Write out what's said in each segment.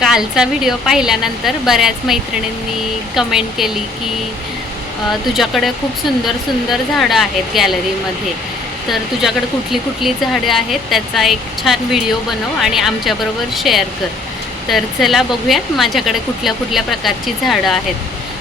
कालचा व्हिडिओ पाहिल्यानंतर बऱ्याच मैत्रिणींनी कमेंट केली की तुझ्याकडे खूप सुंदर सुंदर झाडं आहेत गॅलरीमध्ये तर तुझ्याकडे कुठली कुठली झाडं आहेत त्याचा एक छान व्हिडिओ बनव आणि आमच्याबरोबर शेअर कर. तर चला बघूयात माझ्याकडे कुठल्या कुठल्या प्रकारची झाडं आहेत.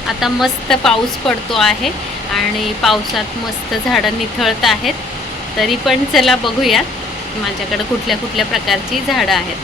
आता मस्त पाऊस पडतो आहे आणि पावसात मस्त झाडं निथळत आहेत. तरी पण चला बघूयात माझ्याकडे कुठल्या कुठल्या प्रकारची झाडं आहेत.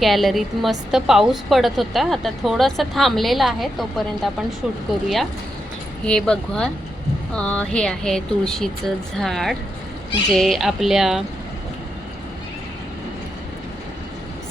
गॅलरीत. मस्त पाऊस पडत होता. आता थोडंसं थांबलेलं आहे तोपर्यंत आपण शूट करूया. हे बघा. हे आहे तुळशीचं झाड जे आपल्या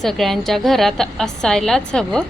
सगळ्यांच्या घरात असायलाच हवं.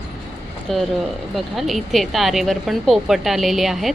तर बघाल इथे तारेवर पण पोपट आलेले आहेत.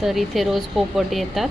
तर इथे रोज पोपट येतात.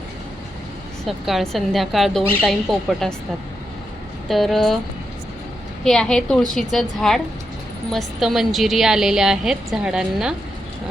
सकाळ संध्याकाळ दोन टाईम पोपट असतात. तर हे आहे तुळशीचं झाड. मस्त मंजिरी आलेल्या आहेत झाडांना.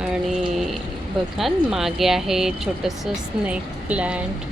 आणि बघाल मागे आहे छोटंसं स्नेक प्लॅन्ट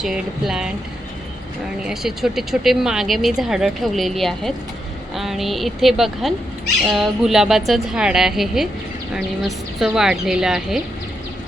जेड प्लॅन्ट आणि असे छोटे छोटे मागे मी झाडं ठेवलेली आहेत. आणि इथे बघाल गुलाबाचं झाड आहे हे. आणि मस्त वाढलेलं आहे.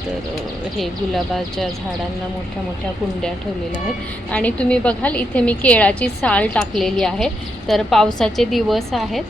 तर हे गुलाबाच्या झाडांना मोठ्या मोठ्या कुंड्या ठेवलेल्या आहेत. आणि तुम्ही बघाल इथे मी केळाची साल टाकलेली आहे. तर पावसाचे दिवस आहेत.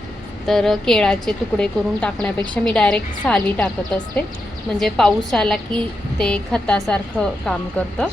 तर केळाचे तुकडे करून टाकण्यापेक्षा मी डायरेक्ट साली टाकत असते. म्हणजे पाऊस आला की ते खतासारखं काम करतं.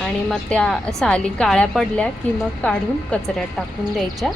आणि मग त्या साली काळ्या पडल्या की मग काढून कचऱ्यात टाकून द्यायच्या.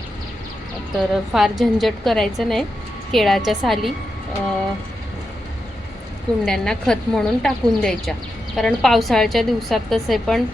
तर फार झंझट करायचं नाही. केळाच्या साली कुंड्यांना खत म्हणून टाकून द्यायच्या. कारण पावसाळ्याच्या दिवसात तसे पण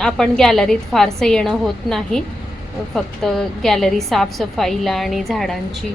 आपण गॅलरीत फारसं येणं होत नाही. फक्त गॅलरी साफसफाईला आणि झाडांची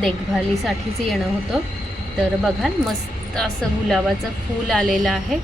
देखभालीसाठीच येणं होतं. तर बघाल मस्त असं गुलाबाचं फूल आलेलं आहे.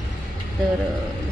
तर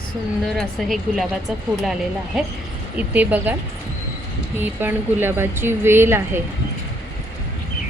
सुंदर असं हे गुलाबाचं फूल आलेलं आहे. इथे बघा ही पण गुलाबाची वेल आहे.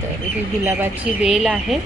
तर ही गुलाबाची वेल आहे.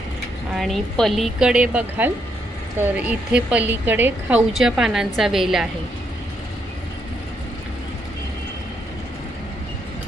आणि पलीकडे बघाल तर इथे पलीकडे खाऊच्या पानांचा वेल आहे.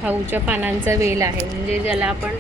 खाऊच्या पानांचा वेल आहे. म्हणजे ज्याला आपण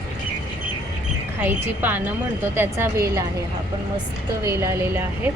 खायची पानं म्हणतो त्याचा वेल आहे हा. पण मस्त वेल आलेला आहे.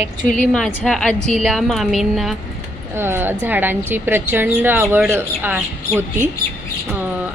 ॲक्च्युली माझ्या आजीला मामींना झाडांची प्रचंड आवड आ होती.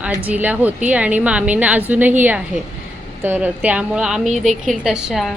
आजीला होती आणि मामींना अजूनही आहे. तर त्यामुळं आम्ही देखील तशा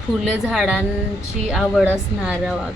फुलं झाडांची आवड असणारा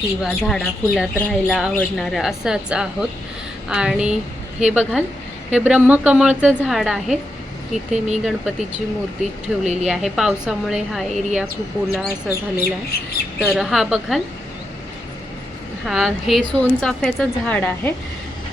किंवा झाडा फुलात राहायला आवडणारा असाच आहोत. आणि हे बघाल हे ब्रह्मकमळचं झाड आहे. इथे मी गणपतीची मूर्ती ठेवलेली आहे. पावसामुळे हा एरिया खूप ओला असा झालेला आहे. तर हा बघाल हा हे सोनचाफ्याचं झाड आहे.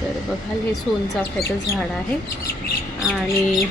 तर बघाल हे सोनचाफ्याचं झाड आहे. आणि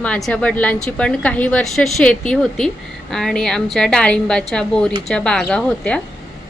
माझ्या वडिलांची पण काही वर्ष शेती होती आणि आमच्या डाळिंबाच्या बोरीच्या बागा होत्या.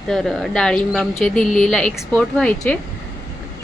तर डाळिंब आमचे दिल्लीला एक्सपोर्ट व्हायचे.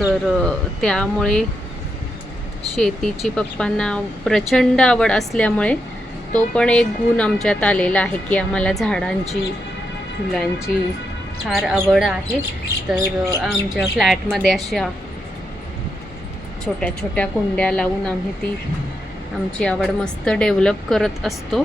तर त्यामुळे शेतीची पप्पांना प्रचंड आवड असल्यामुळे तो पण एक गुण आमच्यात आलेला आहे की आम्हाला झाडांची फुलांची फार आवड आहे. तर आमच्या फ्लॅटमध्ये अशा छोट्या छोट्या कुंड्या लावून आम्ही ती आमची आवड मस्त डेव्हलप करत असतो.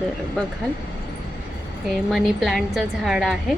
तर बघाल हे मनी प्लांटचं झाड आहे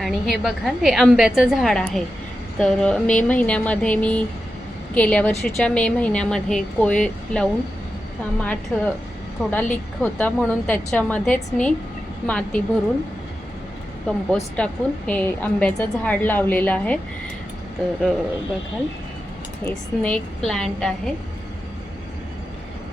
आणि हे बघाल हे आंब्याचं झाड आहे. तर मे महिन्यामध्ये मी गेल्या वर्षीच्या मे महिन्यामध्ये कोय लावून हा माठ थोडा लीक होता म्हणून त्याच्यामध्येच मी माती भरून कंपोस्ट टाकून हे आंब्याचं झाड लावलेलं आहे. तर बघाल हे स्नेक प्लांट आहे.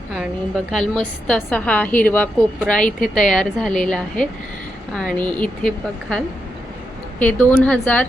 आणि बघाल मस्त असा हा हिरवा कोपरा इथे तयार झालेला आहे. आणि इथे बघाल हे दोन हजार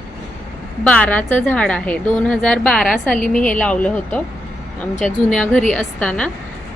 बाराचं झाड आहे. दोन हजार बारा साली मी हे लावलं होतं आमच्या जुन्या घरी असताना.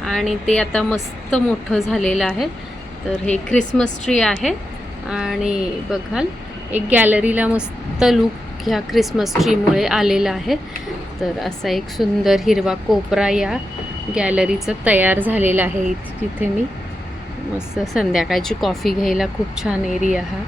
आणि ते आता मस्त मोठं झालेलं आहे. तर हे ख्रिसमस ट्री आहे. आणि बघाल एक गॅलरीला मस्त लुक ह्या ख्रिसमस ट्रीमुळे आलेला आहे. तर असा एक सुंदर हिरवा कोपरा या गॅलरीचं तयार झालेला आहे. तिथे मी मस्त संध्याकाळची कॉफी घ्यायला खूप छान एरिया हा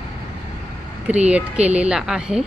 क्रिएट केलेला आहे.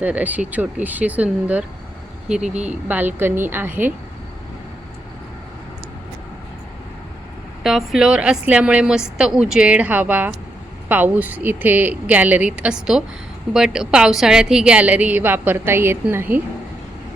तर अशी छोटीशी सुंदर हिरवी बाल्कनी आहे. टॉप फ्लोअर असल्यामुळे मस्त उजेड हवा. पाऊस इथे गॅलरीत असतो बट पावसाळ्यात ही गॅलरी वापरता येत नाही.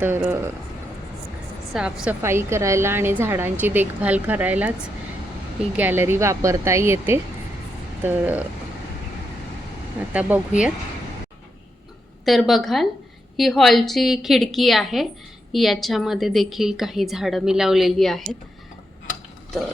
तर साफसफाई करायला आणि झाडांची देखभाल करायलाच ही गॅलरी वापरता येते. तर आता बघूयात. तर बघाल ही हॉलची खिडकी आहे. याच्यामध्ये देखील काही झाडं मी लावलेली आहेत. तर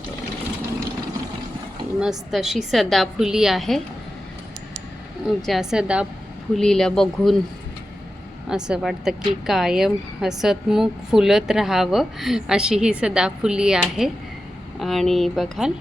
मस्त अशी सदाफुली आहे. ज्या सदाफुलीला बघून असं वाटतं की कायम हसतमुख फुलत राहावं अशी ही सदाफुली आहे. आणि बघाल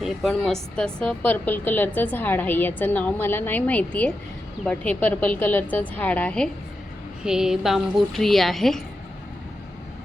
हे पण मस्त असं पर्पल कलरचं झाड आहे. याचं नाव मला नाही माहिती आहे बट हे पर्पल कलरचं झाड आहे. हे बांबू ट्री आहे.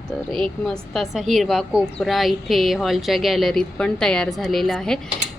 तर एक मस्त असा हिरवा कोपरा इथे हॉलच्या गॅलरीत पण तयार झालेला आहे.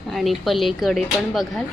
आणि पलीकडे पण बघाल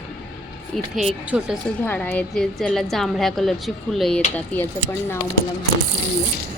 इथे एक छोटंसं झाड आहे जे ज्याला जांभळ्या कलरची फुलं येतात याचं पण नाव मला माहीत नाही आहे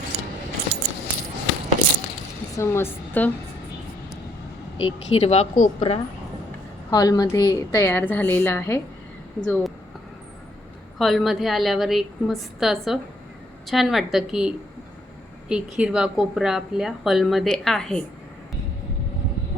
असं मस्त एक हिरवा कोपरा हॉलमध्ये तयार झालेला आहे. जो हॉलमध्ये आल्यावर एक मस्त असं छान वाटतं की एक हिरवा कोपरा आपल्या हॉलमध्ये आहे.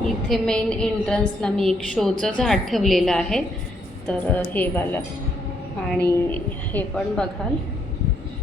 इथे मेन एंट्रन्सला मी एक शोचं झाड ठेवलेलं आहे. तर हे वालं. आणि हे पण बघाल.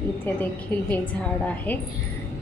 इथे देखील हे झाड आहे.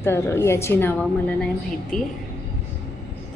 तर याची नावं मला नाही माहिती.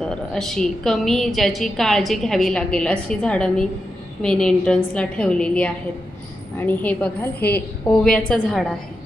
तर अशी कमी ज्याची काळजी घ्यावी लागेल अशी झाडं मी मेन एंट्रन्सला ठेवलेली आहेत. आणि हे बघाल हे ओव्याचं झाड आहे.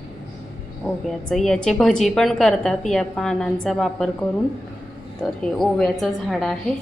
ओव्याचं. याचे भजी पण करतात या पानांचा वापर करून. तर हे ओव्याचं झाड आहे.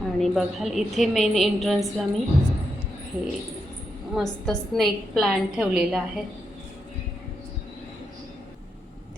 आणि बघाल इथे मेन एंट्रन्सला मी हे मस्त स्नेक प्लांट ठेवलेला आहे.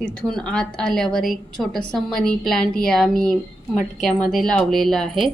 तिथून आत आल्यावर एक छोटंसं मनी प्लांट या मी मटक्यामध्ये लावलेलं आहे.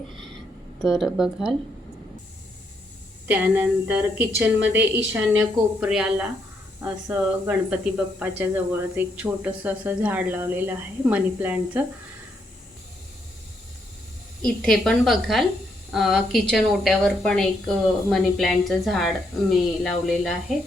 तर बघाल. त्यानंतर किचनमध्ये ईशान्य कोपऱ्याला असं गणपती बाप्पाच्या जवळच एक छोटंसं असं झाड लावलेलं आहे मनी प्लॅन्टचं इथे पण बघाल किचन ओट्यावर पण एक मनी प्लॅन्टचं झाड मी लावलेलं आहे.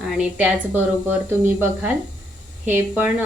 आणि त्याचबरोबर तुम्ही बघाल हे पण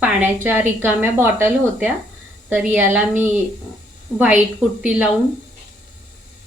पाण्याच्या रिकाम्या बॉटल होत्या. तर याला मी व्हाईट पुट्टी लावून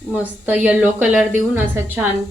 मस्त येलो कलर देऊन असं छान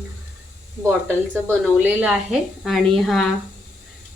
बॉटलचं बनवलेलं आहे आणि हा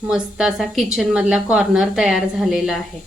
मस्त असा किचनमधला कॉर्नर तयार झालेला आहे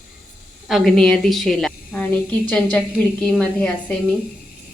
अग्नेय दिशेला. आणि किचनच्या खिडकीमध्ये असे मी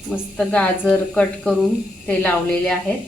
मस्त गाजर कट करून ते लावलेले आहेत.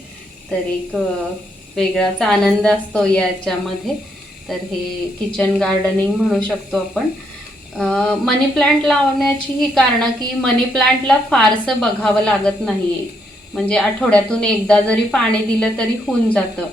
तर एक वेगळाच आनंद असतो याच्यामध्ये. तर हे किचन गार्डनिंग म्हणू शकतो आपण. मनी प्लांट लावण्याची ही कारणं की मनी प्लांटला फारसं बघावं लागत नाही आहे म्हणजे आठवड्यातून एकदा जरी पाणी दिलं तरी होऊन जातं.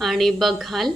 आणि बघाल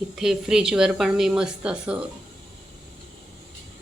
इथे फ्रीजवर पण मी मस्त असं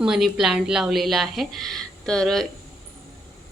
मनी प्लांट लावलेला आहे. तर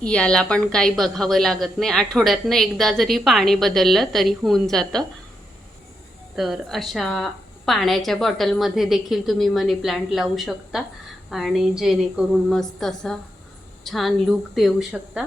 याला पण काही बघावं लागत नाही. आठवड्यातनं एकदा जरी पाणी बदललं तरी होऊन जातं. तर अशा पाण्याच्या बॉटलमध्ये देखील तुम्ही मनी प्लांट लावू शकता आणि जेणेकरून मस्त असा छान लूक देऊ शकता.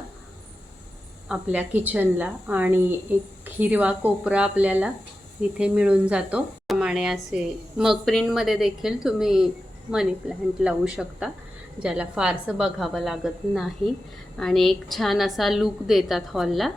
आपल्या किचनला आणि एक हिरवा कोपरा आपल्याला इथे मिळून जातो. प्रमाणे असे मग प्रिंटमध्ये देखील तुम्ही मनी प्लांट लावू शकता ज्याला फारसं बघावं लागत नाही. आणि एक छान असा लूक देतात हॉलला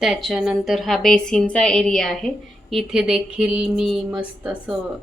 त्याच्यानंतर हा बेसिनचा एरिया आहे. इथे देखील मी मस्त असं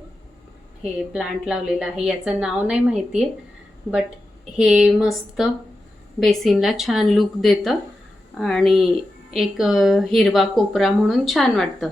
हे प्लांट लावलेलं आहे. याचं नाव नाही माहिती आहे बट हे मस्त बेसिनला छान लूक देतं आणि एक हिरवा कोपरा म्हणून छान वाटतं.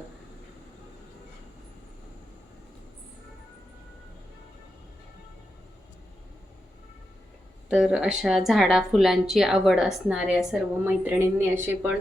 तर अशा झाडा फुलांची आवड असणाऱ्या सर्व मैत्रिणींनी असे पण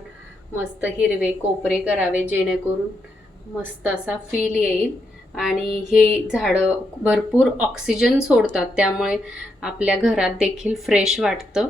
मस्त हिरवे कोपरे करावे जेणेकरून मस्त असा फील येईल. आणि हे झाडं भरपूर ऑक्सिजन सोडतात त्यामुळे आपल्या घरात देखील फ्रेश वाटतं.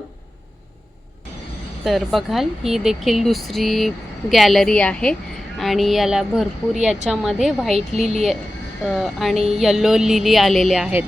तर बघाल ही देखील दुसरी गॅलरी आहे आणि याला भरपूर याच्यामध्ये व्हाईट लिली आणि यल्लो लिली आलेले आहेत.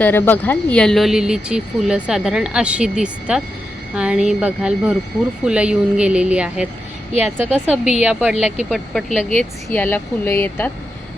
तर बघाल यल्लो लिलीची फुलं साधारण अशी दिसतात आणि बघाल भरपूर फुलं येऊन गेलेली आहेत. याचं कसं बिया पडल्या की पटपट लगेच याला फुलं येतात.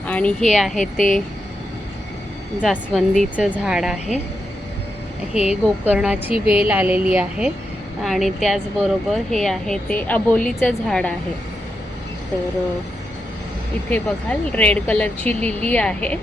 आणि हे आहे ते जास्वंदीचं झाड आहे. हे गोकर्णाची वेल आलेली आहे. आणि त्याचबरोबर हे आहे ते अबोलीचं झाड आहे. तर इथे बघाल रेड कलरची लिली आहे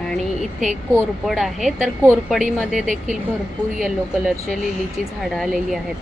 आणि इथे कोरपड आहे. तर कोरपडीमध्ये देखील भरपूर येलो कलरचे लिलीची झाडं आलेली आहेत.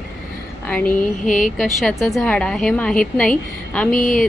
आणि हे कशाचं झाड आहे माहीत नाही. आम्ही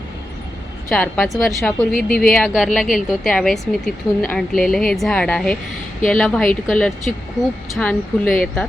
चार पाच वर्षापूर्वी दिवे आगारला गेलतो त्यावेळेस मी तिथून आणलेलं हे झाड आहे. याला व्हाईट कलरची खूप छान फुलं येतात.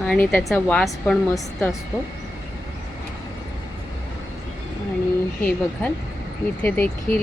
आणि त्याचा वास पण मस्त असतो. आणि हे बघाल इथे देखील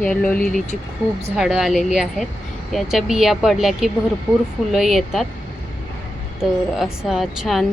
येलो लिलीची खूप झाडं आलेली आहेत. याच्या बिया पडल्या की भरपूर फुलं येतात. तर असा छान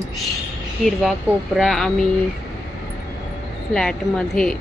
हिरवा कोपरा आम्ही फ्लॅटमध्ये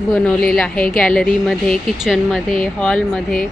बनवलेला आहे गॅलरीमध्ये किचनमध्ये हॉलमध्ये.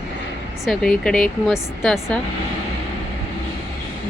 सगळीकडे एक मस्त असा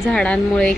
झाडांमुळे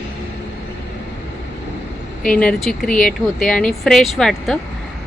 एनर्जी क्रिएट होते आणि फ्रेश वाटतं.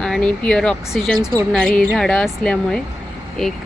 आणि प्युअर ऑक्सिजन सोडणारी ही झाडं असल्यामुळे एक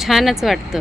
छानच वाटतं.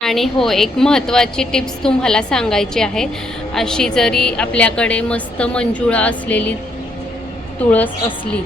आणि हो एक महत्त्वाची टिप्स तुम्हाला सांगायची आहे. अशी जरी आपल्याकडे मस्त मंजुळा असलेली तुळस असली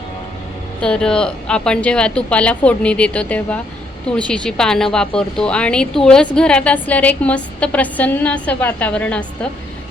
तर आपण जेव्हा तुपाला फोडणी देतो तेव्हा तुळशीची पानं वापरतो आणि तुळस घरात असल्यावर एक मस्त प्रसन्न असं वातावरण असतं.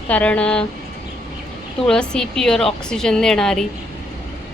कारण तुळस ही प्युअर ऑक्सिजन देणारी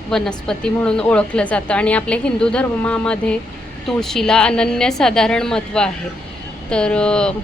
वनस्पती म्हणून ओळखलं जातं आणि आपल्या हिंदू धर्मामध्ये तुळशीला अनन्यसाधारण महत्त्व आहे. तर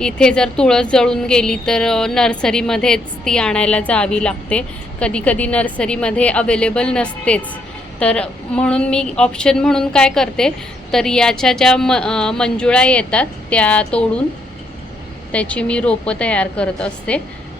इथे जर तुळस जळून गेली तर नर्सरीमध्येच ती आणायला जावी लागते. कधीकधी नर्सरीमध्ये अवेलेबल नसतेच. तर म्हणून मी ऑप्शन म्हणून काय करते तर याच्या ज्या म मंजुळा येतात त्या तोडून त्याची मी रोपं तयार करत असते.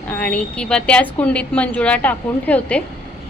आणि किंवा त्याच कुंडीत मंजुळा टाकून ठेवते.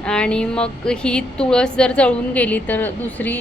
आणि मग ही तुळस जर जळून गेली तर दुसरी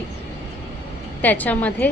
त्याच्यामध्ये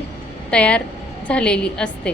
तयार झालेली असते.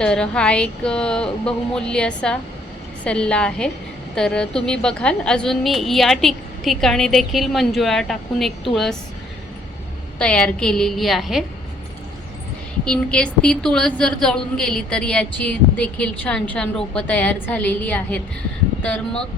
तर हा एक बहुमूल्य असा सल्ला आहे. तर तुम्ही बघाल अजून मी या ठिक ठिकाणी देखील मंजुळा टाकून एक तुळस तयार केलेली आहे. इन केस ती तुळस जर जळून गेली तर याची देखील छान छान रोपं तयार झालेली आहेत. तर मग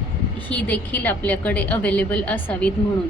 ही देखील आपल्याकडे अवेलेबल असावीत म्हणून.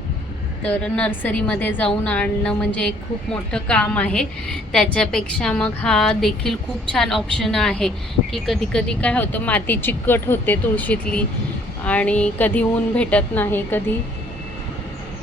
तर नर्सरीमध्ये जाऊन आणणं म्हणजे एक खूप मोठं काम आहे. त्याच्यापेक्षा मग हा देखील खूप छान ऑप्शन आहे की कधी कधी काय होतं माती चिकट होते तुळशीतली आणि कधी ऊन भेटत नाही कधी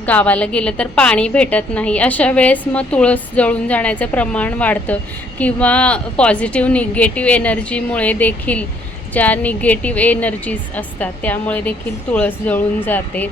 गावाला गेलं तर पाणी भेटत नाही. अशा वेळेस मग तुळस जळून जाण्याचं प्रमाण वाढतं किंवा पॉझिटिव्ह निगेटिव्ह एनर्जीमुळे देखील ज्या निगेटिव्ह एनर्जीज असतात त्यामुळे देखील तुळस जळून जाते.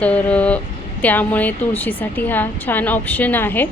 तर त्यामुळे तुळशीसाठी हा छान ऑप्शन आहे.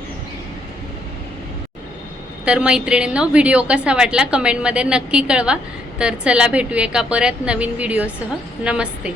तर मैत्रिणींनो व्हिडिओ कसा वाटला कमेंटमध्ये नक्की कळवा. तर चला भेटूया एका परत नवीन व्हिडिओसह नमस्ते.